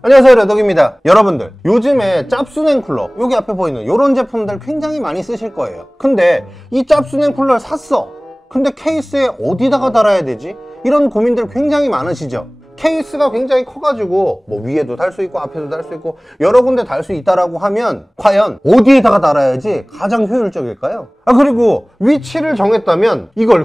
안녕하세요 레덕입니다. 여러분들 요즘에 짭수냉 쿨러 여기 앞에 보이는 이런 제품들 굉장히 많이 쓰실 거예요. 근데 이 짭수냉 쿨러를 샀어. 근데 케이스에 어디다가 달아야 되지? 이런 고민들 굉장히 많으시죠? 케이스가 굉장히 커가지고 뭐 위에도 달 수 있고 앞에도 달 수 있고 여러 군데 달 수 있다라고 하면 과연 어디에다가 달아야지 가장 효율적일까요? 아 그리고 위치를 정했다면 이걸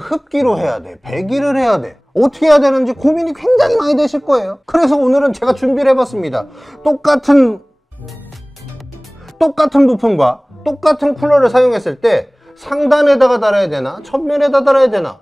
흡기로 해야 돼 배기를 해야 돼 어떻게 해야 되는지 고민이 굉장히 많이 되실 거예요. 그래서 오늘은 제가 준비를 해봤습니다. 똑같은 똑같은 부품과 똑같은 쿨러를 사용했을 때 상단에다가 달아야 되나 전면에다 달아야 되나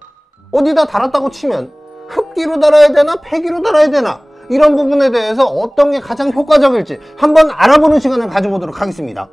어디다 달았다고 치면 흡기로 달아야 되나 폐기로 달아야 되나 이런 부분에 대해서 어떤 게 가장 효과적일지 한번 알아보는 시간을 가져보도록 하겠습니다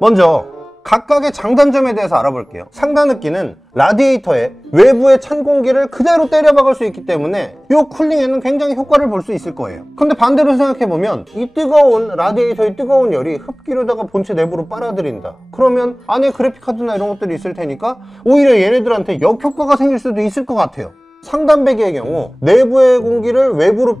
먼저 각각의 장단점에 대해서 알아볼게요. 상단 흡기는 라디에이터에 외부의 찬 공기를 그대로 때려 박을 수 있기 때문에 이 쿨링에는 굉장히 효과를 볼 수 있을 거예요. 근데 반대로 생각해보면 이 뜨거운 라디에이터의 뜨거운 열이 흡기로다가 본체 내부로 빨아들인다. 그러면 안에 그래픽카드나 이런 것들이 있을 테니까 오히려 얘네들한테 역효과가 생길 수도 있을 것 같아요 상단 배기의 경우 내부의 공기를 외부로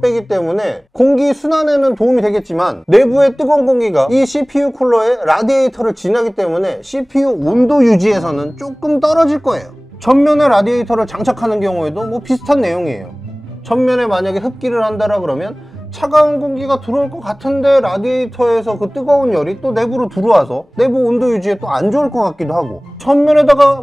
빼기 때문에 공기 순환에는 도움이 되겠지만 내부의 뜨거운 공기가 이 CPU 쿨러의 라디에이터를 지나기 때문에 CPU 온도 유지에서는 조금 떨어질 거예요. 전면에 라디에이터를 장착하는 경우에도 뭐 비슷한 내용이에요. 전면에 만약에 흡기를 한다라 그러면 차가운 공기가 들어올 것 같은데 라디에이터에서 그 뜨거운 열이 또 내부로 들어와서 내부 온도 유지에 또 안 좋을 것 같기도 하고 전면에다가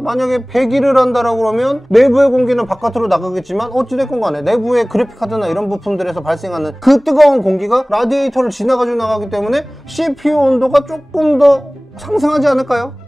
만약에 배기를 한다라고 그러면 내부의 공기는 바깥으로 나가겠지만 어찌됐건 간에 내부의 그래픽카드나 이런 부품들에서 발생하는 그 뜨거운 공기가 라디에이터를 지나가지고 나가기 때문에 CPU 온도가 조금 더 상승하지 않을까요?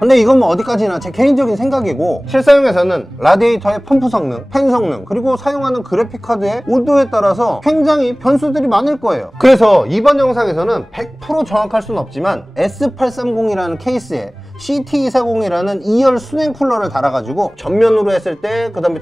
근데 이건 뭐 어디까지나 제 개인적인 생각이고 실사용에서는 라디에이터의 펌프 성능, 팬 성능 그리고 사용하는 그래픽카드의 온도에 따라서 굉장히 변수들이 많을 거예요. 그래서 이번 영상에서는 100% 정확할 수는 없지만 S830이라는 케이스에 CT240이라는 2열 수냉 쿨러를 달아가지고 전면으로 했을 때 그 다음에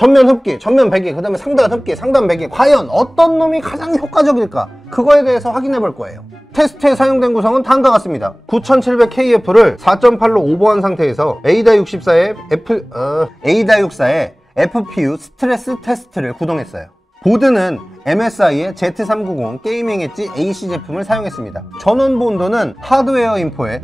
전면 흡기, 전면 배기, 그 다음에 상단 흡기, 상단 배기. 과연 어떤 놈이 가장 효과적일까? 그거에 대해서 확인해 볼 거예요. 테스트에 사용된 구성은 다음과 같습니다. 9700KF를 4.8로 오버한 상태에서 AIDA 64의 F, 어, AIDA 64의 FPU 스트레스 테스트를 구동했어요. 보드는 MSI의 Z390 Gaming Edge AC 제품을 사용했습니다. 전원부 온도는 hardware info에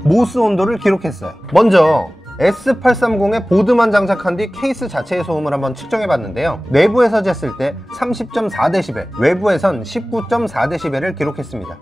MOS 온도를 기록했어요. 먼저 S830에 보드만 장착한 뒤 케이스 자체의 소음을 한번 측정해 봤는데요. 내부에서 쟀을 때 30.4dB 외부에선 19.4dB를 기록했습니다.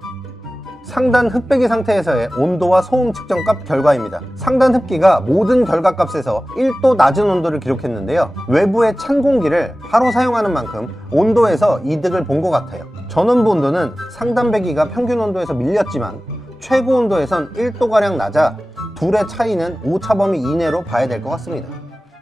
상단 흡배기 상태에서의 온도와 소음 측정값 결과입니다. 상단 흡기가 모든 결과값에서 1도 낮은 온도를 기록했는데요. 외부의 찬 공기를 바로 사용하는 만큼 온도에서 이득을 본 것 같아요. 전원부 온도는 상단 배기가 평균 온도에서 밀렸지만 최고 온도에선 1도가량 낮아 둘의 차이는 오차 범위 이내로 봐야 될 것 같습니다.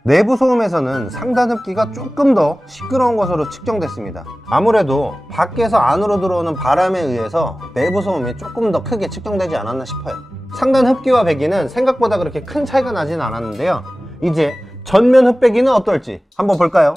내부 소음에서는 상단 흡기가 조금 더 시끄러운 것으로 측정됐습니다. 아무래도 밖에서 안으로 들어오는 바람에 의해서 내부 소음이 조금 더 크게 측정되지 않았나 싶어요. 상단 흡기와 배기는 생각보다 그렇게 큰 차이가 나진 않았는데요. 이제 전면 흡배기는 어떨지 한번 볼까요?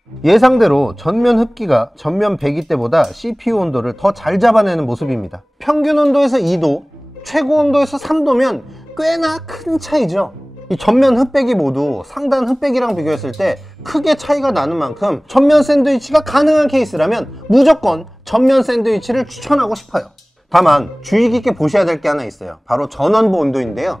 예상대로 전면 흡기가 전면 배기 때보다 CPU 온도를 더 잘 잡아내는 모습입니다. 평균 온도에서 2도 최고 온도에서 3도면 꽤나 큰 차이죠. 이 전면 흡배기 모두 상단 흡배기랑 비교했을 때 크게 차이가 나는 만큼 전면 샌드위치가 가능한 케이스라면 무조건 전면 샌드위치를 추천하고 싶어요. 다만 주의 깊게 보셔야 될 게 하나 있어요. 바로 전원부 온도인데요.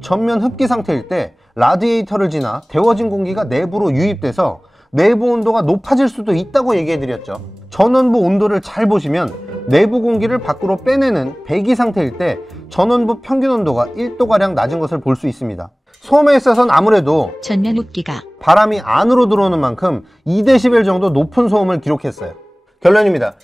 전면 흡기 상태일 때 라디에이터를 지나 데워진 공기가 내부로 유입돼서 내부 온도가 높아질 수도 있다고 얘기해 드렸죠. 전원부 온도를 잘 보시면 내부 공기를 밖으로 빼내는 배기 상태일 때 전원부 평균 온도가 1도가량 낮은 것을 볼 수 있습니다. 소음에 있어서는 아무래도 전면 흡기가 바람이 안으로 들어오는 만큼 2dB 정도 높은 소음을 기록했어요. 결론입니다.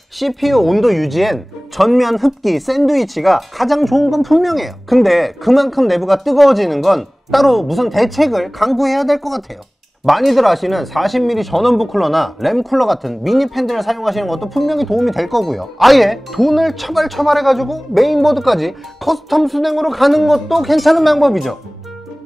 CPU 온도 유지엔 전면 흡기 샌드위치가 가장 좋은 건 분명해요. 근데 그만큼 내부가 뜨거워지는 건 따로 무슨 대책을 강구해야 될 것 같아요 많이들 아시는 40mm 전원 부 쿨러나 램 쿨러 같은 미니 팬들을 사용하시는 것도 분명히 도움이 될 거고요. 아예 돈을 처발처발 해가지고 메인보드까지 custom 수냉으로 가는 것도 괜찮은 방법이죠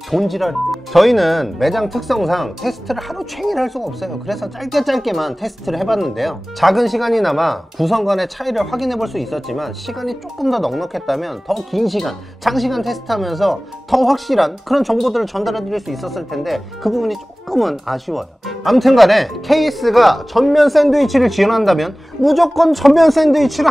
돈지랄 저희는 매장 특성상 테스트를 하루 종일 할 수가 없어요. 그래서 짧게 짧게만 테스트를 해봤는데요. 작은 시간이나마 구성 간의 차이를 확인해 볼 수 있었지만 시간이 조금 더 넉넉했다면 더 긴 시간, 장시간 테스트하면서 더 확실한 그런 정보들을 전달해 드릴 수 있었을 텐데 그 부분이 조금은 아쉬워요. 아무튼 간에 케이스가 전면 샌드위치를 지원한다면 무조건 전면 샌드위치를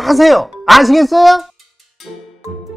하세요. 아시겠어요?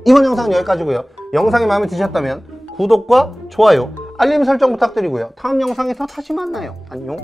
이번 영상은 여기까지고요. 영상이 마음에 드셨다면 구독과 좋아요, 알림 설정 부탁드리고요. 다음 영상에서 다시 만나요. 안녕.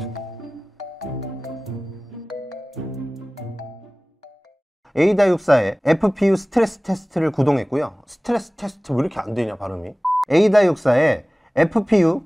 AIDA 64의 FPU 스트레스 테스트를 구동했고요. 스트레스 테스트 왜 이렇게 안 되냐 발음이? AIDA 64의 FPU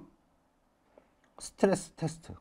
스트레스 테스트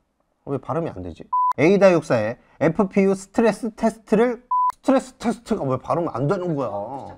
왜 발음이 안 되지? AIDA 64의 FPU 스트레스 테스트를 스트레스 테스트가 왜 발음 안 되는 거야?